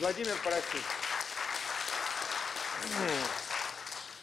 Владимир Парасюк.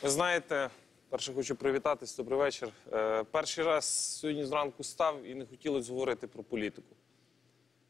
Ви знаєте, перше хочу привітатись, добрий вечір. Е, перший раз сьогодні зранку став і не хотілося говорити про політику.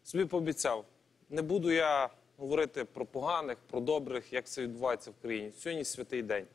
Собі пообіцяв, не буду я говорити про поганих, про добрих, як це відбувається в країні. Сьогодні святий день.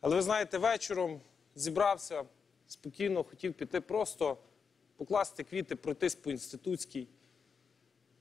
Але ви знаєте, вечором зібрався спокійно, хотів піти просто покласти квіти, пройтись по інститутській,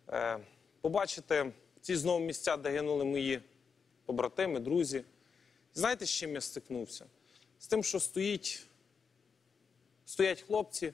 е, побачити ці знову місця, де гинули мої побратими, друзі. Знаєте, з чим я стикнувся? З тим, що стоїть, стоять хлопці.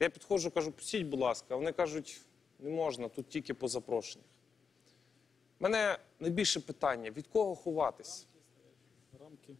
Я підходжу, кажу, пустіть, будь ласка. А вони кажуть, не можна, тут тільки по запрошеннях. У мене найбільше питання: від кого ховатись? Рамки.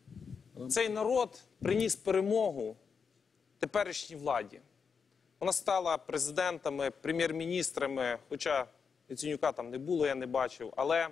Цей народ приніс перемогу теперішній владі. Вона стала президентами, прем'єр-міністрами, хоча Яценюка там не було, я не бачив. Але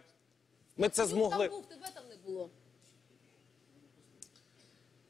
ми це змогли. Там був, тебе там не було.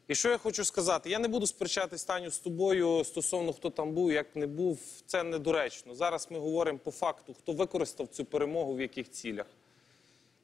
І що я хочу сказати? Я не буду сперечатись Таню з тобою стосовно хто там був, як не був. Це недоречно. Зараз ми говоримо по факту, хто використав цю перемогу в яких цілях.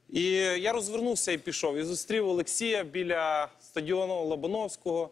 І я розвернувся і пішов. І зустрів Олексія біля стадіону Лобановського.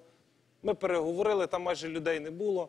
Ми переговорили, там майже людей не було.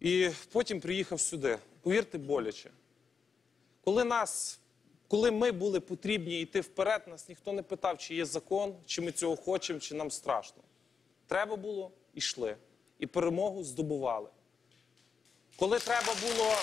І потім приїхав сюди. Повірте, боляче. Коли нас, коли ми були потрібні йти вперед, нас ніхто не питав, чи є закон, чи ми цього хочемо, чи нам страшно. Треба було, йшли. І перемогу здобували. Коли треба було.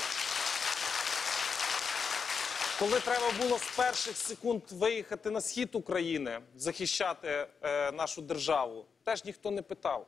Коли треба було з перших секунд виїхати на схід України, захищати е, нашу державу, теж ніхто не питав.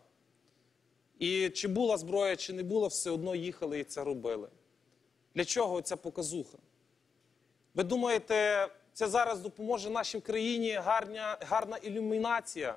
І чи була зброя, чи не була, все одно їхали і це робили. Для чого ця показуха? Ви думаєте, це зараз допоможе нашій країні гарня, гарна ілюмінація?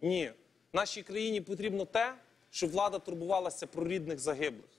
Ні. Нашій країні потрібно те, щоб влада турбувалася про рідних загиблих,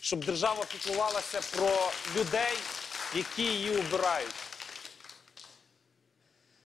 щоб держава піклувалася про людей, які її обирають.